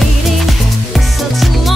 waiting so too long.